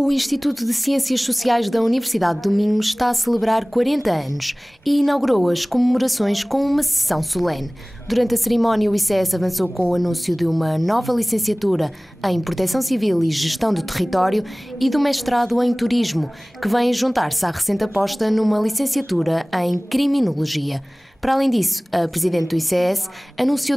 O Instituto de Ciências Sociais da Universidade do Minho está a celebrar 40 anos e inaugurou as comemorações com uma sessão solene. Durante a cerimónia, o ICS avançou com o anúncio de uma nova licenciatura em Proteção Civil e Gestão do Território e do mestrado em Turismo, que vem juntar-se à recente aposta numa licenciatura em Criminologia. Para além disso, a Presidente do ICS anunciou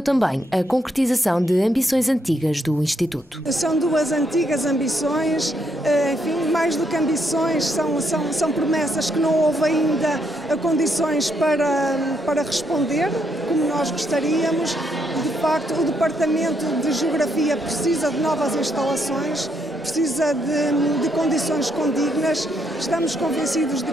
também a concretização de ambições antigas do Instituto. São duas antigas ambições, eh, enfim, mais do que ambições, são, são, são promessas que não houve ainda condições para, para responder, como nós gostaríamos. De facto, o Departamento de Geografia precisa de novas instalações precisa de, de, condições condignas. Estamos convencidos de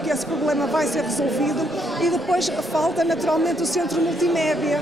que esse problema vai ser resolvido e depois falta naturalmente o Centro Multimédia,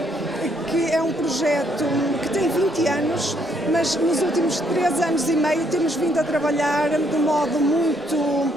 que é um projeto que tem 20 anos, mas nos últimos 3 anos e meio temos vindo a trabalhar de modo muito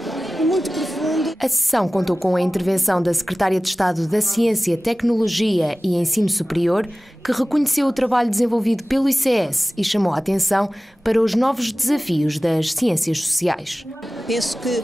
muito profundo. A sessão contou com a intervenção da Secretária de Estado da Ciência, Tecnologia e Ensino Superior, que reconheceu o trabalho desenvolvido pelo ICS e chamou a atenção para os novos desafios das ciências sociais. Penso que eh,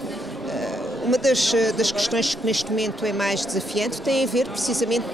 uma das, eh, das questões que neste momento é mais desafiante tem a ver precisamente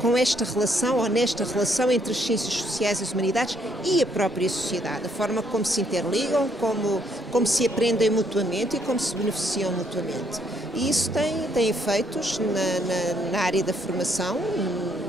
com esta relação ou nesta relação entre as ciências sociais e as humanidades e a própria sociedade, a forma como se interligam, como, como se aprendem mutuamente e como se beneficiam mutuamente. E isso tem, tem efeitos na, na, na área da formação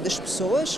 das pessoas,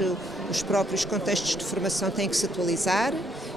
os próprios contextos de formação têm que se atualizar,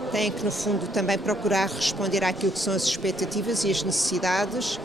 têm que, no fundo, também procurar responder àquilo que são as expectativas e as necessidades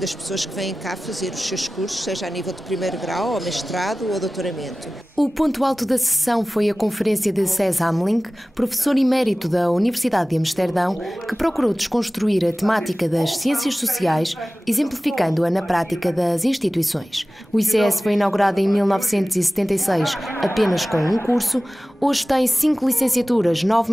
das pessoas que vêm cá fazer os seus cursos, seja a nível de primeiro grau, ou mestrado ou doutoramento. O ponto alto da sessão foi a conferência de César Hamling, professor emérito da Universidade de Amsterdão, que procurou desconstruir a temática das ciências sociais, exemplificando-a na prática das instituições. O ICS foi inaugurado em 1976 apenas com um curso, hoje tem cinco licenciaturas, nove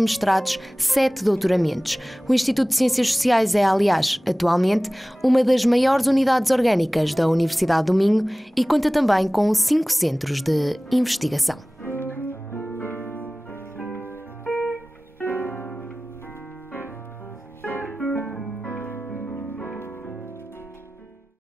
mestrados, sete doutoramentos. O Instituto de Ciências Sociais é, aliás, atualmente, uma das maiores maiores unidades orgânicas da Universidade do Minho e conta também com cinco centros de investigação.